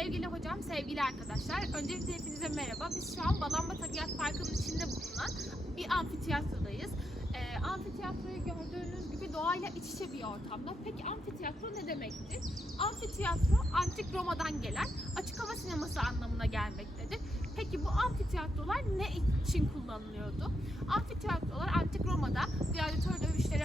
Sevgili hocam, sevgili arkadaşlar. Öncelikle hepinize merhaba. Biz şu an Balamba Tabiat Parkı'nın içinde bulunan bir amfiteyatrodayız. Ee, amfiteyatroyu gördüğünüz gibi doğayla iç içe bir ortamda. Peki amfiteyatro ne demektir? Amfiteyatro antik Roma'dan gelen açık hava sineması anlamına gelmektedir. Peki bu amfiteyatrolar ne için kullanılıyordu? Amfiteyatrolar antik Roma'da gladiatör dövüşleri,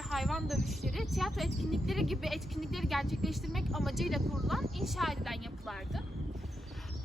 hayvan dövüşleri, tiyatro etkinlikleri gibi etkinlikleri gerçekleştirmek amacıyla kurulan, inşa edilen yapılardı.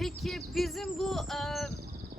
Peki bizim bu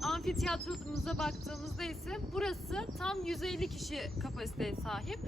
amfiteyatromuza baktığımızda ise burası tam 150 kişi kapasiteye sahip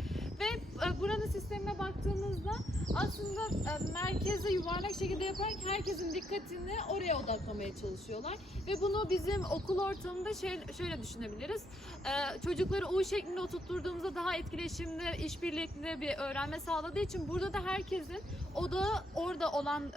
ve e, buranın sistemine baktığımızda aslında e, merkeze yuvarlak şekilde yaparak herkesin dikkatini oraya odaklamaya çalışıyorlar ve bunu bizim okul ortamında şey, şöyle düşünebiliriz. E, çocukları U şeklinde oturtturduğumuzda daha etkileşimli, işbirlikli bir öğrenme sağladığı için burada da herkesin odağı orada olan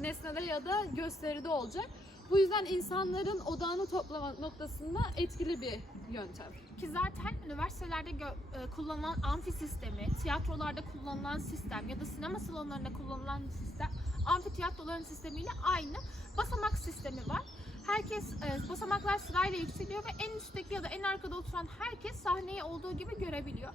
nesnede ya da gösteride olacak. Bu yüzden insanların odağını toplama noktasında etkili bir yöntem. Ki zaten üniversitelerde e, kullanılan amfi sistemi, tiyatrolarda kullanılan sistem ya da sinema salonlarında kullanılan sistem amfitiyatroların sistemiyle aynı basamak sistemi var. Herkes e, basamaklar sırayla yükseliyor ve en üstteki ya da en arkada oturan herkes sahneyi olduğu gibi görebiliyor.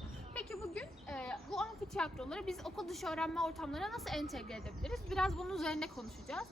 Peki bugün e, bu amfitiyatroları biz okul dışı öğrenme ortamlarına nasıl entegre edebiliriz? Biraz bunun üzerine konuşacağız.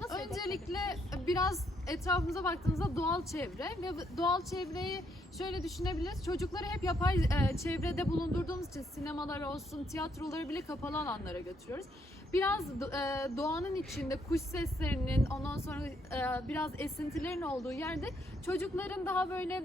Nasıl Öncelikle biraz etrafımıza baktığımızda doğal çevre ve doğal çevreyi şöyle düşünebiliriz. Çocukları hep yapay e, çevrede bulundurduğumuz için sinemalar olsun, tiyatroları bile kapalı alanlara götürüyoruz. Biraz e, doğanın içinde kuş seslerinin, ondan sonra e, biraz esintilerin olduğu yerde çocukların daha böyle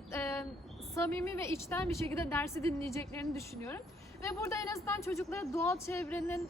samimi ve içten bir şekilde dersi dinleyeceklerini düşünüyorum. Ve burada en azından çocuklara doğal çevrenin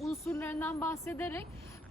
unsurlarından bahsederek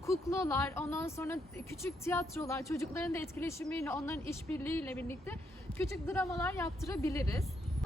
kuklalar, ondan sonra küçük tiyatrolar, çocukların da etkileşimiyle, onların işbirliğiyle birlikte küçük dramalar yaptırabiliriz.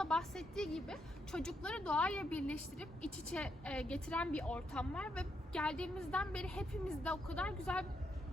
bahsettiği gibi çocukları doğayla birleştirip iç içe e, getiren bir ortam var ve geldiğimizden beri hepimizde o kadar güzel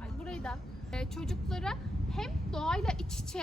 ay burayı da e, çocuklara hem doğayla iç içe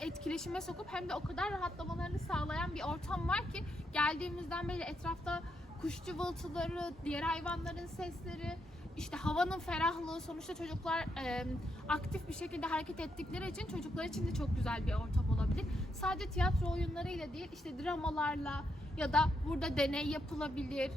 etkileşime sokup hem de o kadar rahatlamalarını sağlayan bir ortam var ki geldiğimizden beri etrafta kuş cıvıltıları, diğer hayvanların sesleri, işte havanın ferahlığı sonuçta çocuklar e, aktif bir şekilde hareket ettikleri için çocuklar için de çok güzel bir ortam olabilir. Sadece tiyatro oyunlarıyla değil işte dramalarla ya da burada deney yapılabilir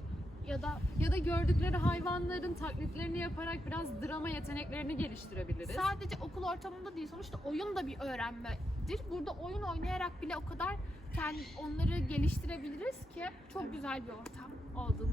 ya da Ya da gördükleri hayvanların taklitlerini yaparak biraz drama yeteneklerini geliştirebiliriz. sadece okul ortamında değil sonuçta oyun da bir öğrenmedir. Burada oyun oynayarak bile o kadar kendi onları geliştirebiliriz ki çok güzel bir ortam düşünüyoruz.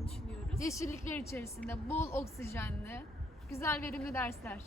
Yeşillikler içerisinde bol oksijenli, güzel verimli dersler.